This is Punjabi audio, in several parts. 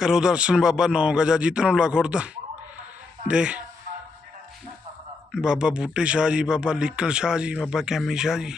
ਕਰੋ ਦਰਸ਼ਨ ਬਾਬਾ ਨੌ ਗਜਾ ਜੀ ਧਨੌਲਾ ਖੁਰਦ ਦੇ। ਬਾਬਾ ਬੂਟੇ ਸ਼ਾਹ ਜੀ, ਬਾਬਾ ਲੀਕਲ ਸ਼ਾਹ ਜੀ, ਬਾਬਾ ਕੈਮੀ ਸ਼ਾਹ ਜੀ।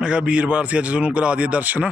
ਮੈਂ ਕਿਹਾ ਵੀਰਵਾਰ ਸੀ, ਅੱਜ ਤੁਹਾਨੂੰ ਕਰਾ ਦਈਏ ਦਰਸ਼ਨ।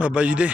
ਬਾਬਾ ਜੀ ਦੇ।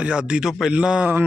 ਆਜ਼ਾਦੀ ਤੋਂ ਪਹਿਲਾਂ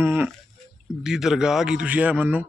ਦੀ ਦਰਗਾਹ ਕੀ ਤੁਸੀਂ ਐ ਮੰਨੋ?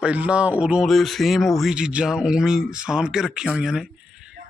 ਪਹਿਲਾਂ ਉਦੋਂ ਦੇ ਸੇਮ ਉਹੀ ਚੀਜ਼ਾਂ ਉਵੇਂ ਸਾਂਭ ਕੇ ਰੱਖੀਆਂ ਹੋਈਆਂ ਨੇ।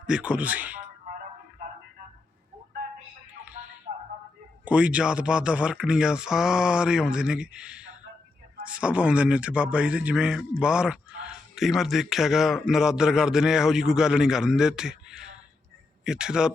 ਦੇਖੋ ਤੁਸੀਂ। ਕੋਈ ਜਾਤ ਪਾਤ ਦਾ ਫ਼ਰਕ ਨਹੀਂ ਗਾ ਸਾਰੇ ਆਉਂਦੇ ਨੇ ਸਭ ਆਉਂਦੇ ਨੇ ਇੱਥੇ ਬਾਬਾ ਜੀ ਦੇ, ਜਿਵੇਂ ਬਾਹਰ ਕਈ ਵਾਰ ਦੇਖਿਆਗਾ ਨਰਾਦਰ ਕਰਦੇ ਨੇ, ਇਹੋ ਜੀ ਕੋਈ ਗੱਲ ਨਹੀਂ ਕਰਨ ਦਿੰਦੇ ਇੱਥੇ। ਇੱਥੇ ਤਾਂ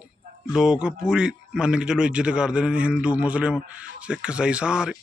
ਲੋਕ ਪੂਰੀ ਮੰਨ ਕੇ ਚਲੋ ਇੱਜ਼ਤ ਕਰਦੇ ਨੇ, ਹਿੰਦੂ, ਮੁਸਲਿਮ, ਸਿੱਖ, ਈਸਾਈ ਸਾਰੇ।